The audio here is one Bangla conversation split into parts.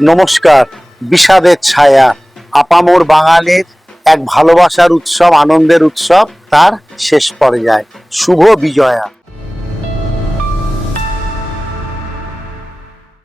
নমস্কার, বিষাদের ছায়া, আপামোর বাঙালির এক ভালোবাসার উৎসব, আনন্দের উৎসব, তার শেষ পর্যায়ে, শুভ বিজয়া।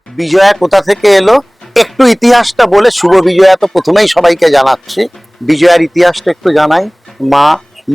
বিজয়া কোথা থেকে এলো? একটু ইতিহাসটা বলে, শুভ বিজয়া তো প্রথমেই সবাইকে জানাচ্ছি। বিজয়ার ইতিহাসটা একটু জানাই। মা,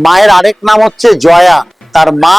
মায়ের আরেক নাম হচ্ছে জয়া। তার মা,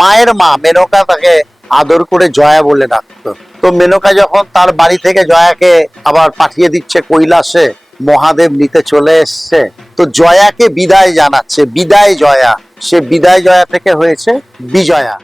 মায়ের মা, মেনকা তাকে আদর করে জয়া বলে ডাকতো তো মেনকা যখন তার বাড়ি থেকে জয়াকে আবার পাঠিয়ে দিচ্ছে, কৈলাসে, মহাদেব নিতে চলে এসছে। তো জয়াকে বিদায় জানাচ্ছে, বিদায় জয়া। সে বিদায় জয়া থেকে হয়েছে বিজয়া।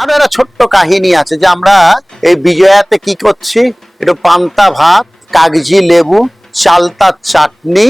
আরও একটা ছোট্ট কাহিনী আছে যে আমরা এই বিজয়াতে কি করছি? একটু পান্তা ভাত, কাগজি লেবু, চালতা চাটনি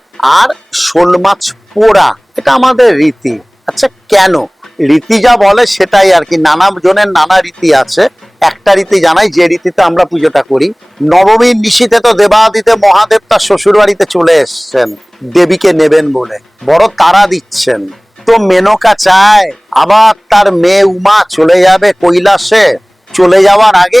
আর শোল মাছ পোড়া। এটা আমাদের রীতি। আচ্ছা কেন? রীতি যা বলে সেটাই আর কি। নানা জনের নানা রীতি আছে। একটা রীতি জানাই, যে রীতিতে আমরা পুজোটা করি। নবমীর নিশীতে তো দেবাদিতে মহাদেব তার শ্বশুর বাড়িতে চলে এসছেন। দেবীকে নেবেন বলে। বড় তারা দিচ্ছেন। তো মেনকা চায়, আবার তার মেয়ে উমা চলে যাবে কৈলাসে। চলে যাওয়ার আগে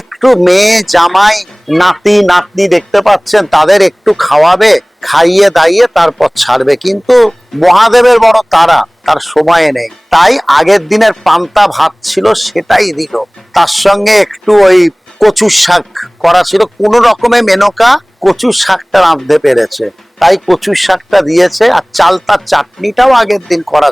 একটু মেয়ে, জামাই, নাতি, নাতনি দেখতে পাচ্ছেন, তাদের একটু খাওয়াবে, খাইয়ে দাইয়ে তারপর ছাড়বে। কিন্তু মহাদেবের বড় তারা তার সময় নেই। তাই আগের দিনের পান্তা ভাত ছিল সেটাই দিল। তার সঙ্গে একটু ওই কচু শাক করা ছিল। কোনো রকমে মেনকা কচু শাকটা রাঁধতে পেরেছে। তাই কচু শাকটা দিয়েছে আর চালতার চাটনিটাও আগের দিন করা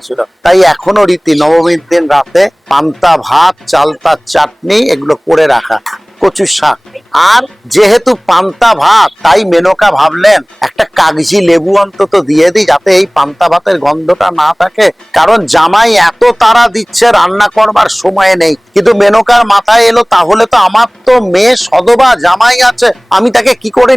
ছিল। তাই এখনও রীতি নবমীর দিন রাতে পান্তা ভাত চালতার চাটনি এগুলো করে রাখা। কচু শাক। আর যেহেতু পান্তা ভাত, তাই মেনকা ভাবলেন একটা কাগজি লেবু অন্তত দিয়ে দিই যাতে এই পান্তা ভাতের গন্ধটা না থাকে। কারণ জামাই এত তারা দিচ্ছে রান্না করবার সময় নেই। কিন্তু মেনকার মাথায় এলো, তাহলে তো আমার তো মেয়ে সদবা জামাই আছে। আমি তাকে কি করে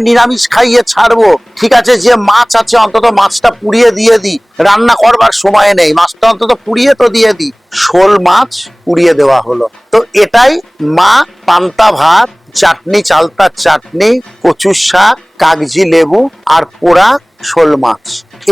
নিরামিষ খাইয়ে ছাড়বো? ঠিক আছে, যে মাছ আছে, অন্তত মাছটা পুড়িয়ে দিয়ে দিই। রান্না করবার সময় নেই, মাছটা অন্তত পুড়িয়ে তো দিয়ে দিই। শোল মাছ পুড়িয়ে দেওয়া হলো। তো এটাই মা পান্তা ভাত চাটনি, চালতার চাটনি কচু শাক, কাগজি লেবু আর পোড়া শোল মাছ।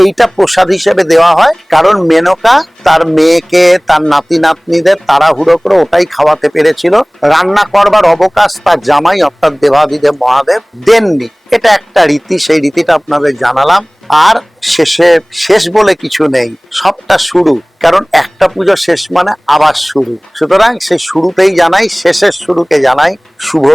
এইটা প্রসাদ হিসেবে দেওয়া হয়, কারণ মেনকা তার মেয়েকে, তার নাতি নাতনিদের তাড়াহুড়ো করে ওটাই খাওয়াতে পেরেছিল। রান্না করবার অবকাশ তার জামাই, অর্থাৎ দেবাদিদেব মহাদেব, দেননি। এটা একটা রীতি, সেই রীতিটা আপনাদের জানালাম। আর শেষে শেষ বলে কিছু নেই, সবটা শুরু। কারণ একটা পুজো শেষ মানে আবার শুরু। সুতরাং সেই শুরুতেই জানাই, শেষের শুরুকে জানাই, শুভ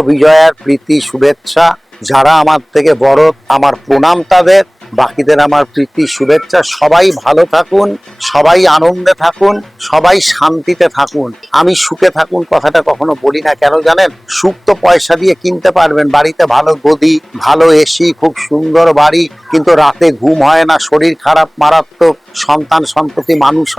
বিজয়ার প্রীতি, শুভেচ্ছা। যারা আমার থেকে বড়, আমার প্রণাম তাদের। বাকিদের আমার প্রীতি, শুভেচ্ছা। সবাই ভালো থাকুন, সবাই আনন্দে থাকুন, সবাই শান্তিতে থাকুন। আমি সুখে থাকুন কথাটা কখনো বলি না। কেন জানেন? সুখ তো পয়সা দিয়ে কিনতে পারবেন। বাড়িতে ভালো গদি, ভালো এসি খুব সুন্দর বাড়ি। কিন্তু রাতে ঘুম হয় না, শরীর খারাপ, মারাত্মক। সন্তান সন্ততি মানুষ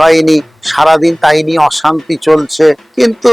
হয়নি। সারাদিন তাই নিয়ে অশান্তি চলছে, কিন্তু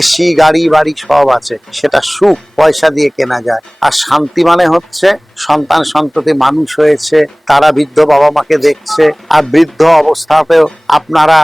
এসি গাড়ি, বাড়ি সব আছে। সেটা সুখ, পয়সা দিয়ে কেনা যায়। আর শান্তি মানে হচ্ছে সন্তান সন্ততি মানুষ হয়েছে, তারা বৃদ্ধ বাবা মাকে দেখছে, আর বৃদ্ধ অবস্থাতেও আপনারা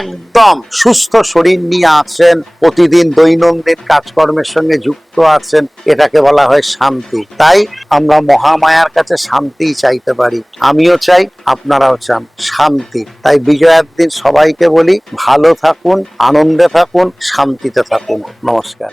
একদম সুস্থ শরীর নিয়ে আছেন, প্রতিদিন দৈনন্দিন কাজকর্মের সঙ্গে যুক্ত আছেন, এটাকে বলা হয় শান্তি। তাই আমরা মহামায়ার কাছে শান্তিই চাইতে পারি। আমিও চাই, আপনারাও চান শান্তি। তাই বিজয়ার দিন সবাইকে বলি, ভালো থাকুন, আনন্দে থাকুন, শান্তিতে থাকুন। নমস্কার।